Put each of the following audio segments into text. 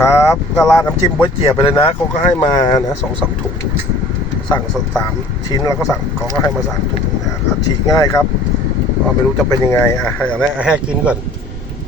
ครับก็ราดน้ำจิ้มบ๊วยเจียบไปเลยนะเขาก็ให้มานะสองสามถุงสั่งสามชิ้นแล้วก็สั่งเขาก็ให้มาสั่งถุงนะครับฉีกง่ายครับก็ไม่รู้จะเป็นยังไงอะให้เอาให้ให้กินก่อน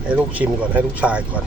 ให้ลูกชิมก่อนให้ลูกชายก่อน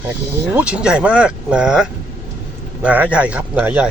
ให้โอ้ชิ้นใหญ่มากหนาหนาใหญ่ครับหนาใหญ่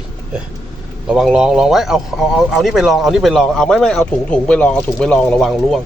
ระวังลองลองไว้เอาเอาเอาเอานี่ไปลองเอานี่ไปลองเอาไม่ไม่เอาถุงถุงไปลองเอาถุงไปลองระวังร่วง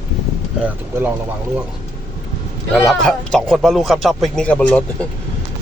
เออถุงไปลองระวังร่วงแล้วรับครับสองคนป้าลูกครับชอบปิกนิกกันบนรถ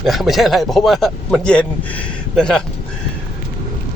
นะไม่ใช่อะไรเพราะว่ามันเย็นนะครับ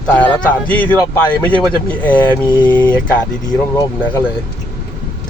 แต่ละสถานที่ที่เราไปไม่ใช่ว่าจะมีแอร์มีอากาศดีๆร่มๆนะก็เลย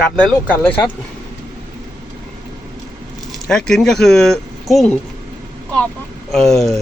กัดเลยลูกกัดเลยครับแฮกกินก็คือกุ้งกรอบปะเออ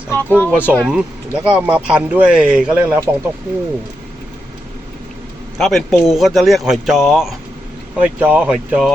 ใส่กุ้งผสม แล้วก็มาพันด้วยก็เรียกแล้วฟองเต้าหู้ ถ้าเป็นปูก็จะเรียกหอยจ้อหอยจ้อหอยจ้อ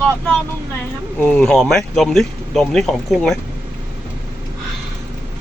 กรอบนอกนุ่มในครับ อืมหอมไหมดมดิดมนี่หอมกุ้งไหม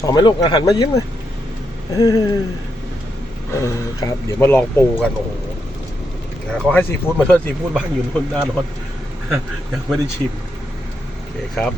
หอมไหมลูกอาหารมายิ้มเลยเออเออครับ เดี๋ยวมาลองปูกันโอ้โหนะเขาให้ซีฟู้ดมาด้วยซีฟู้ดบ้างอยู่นู่นด้านโน้นยังไม่ได้ชิมโอเคครับ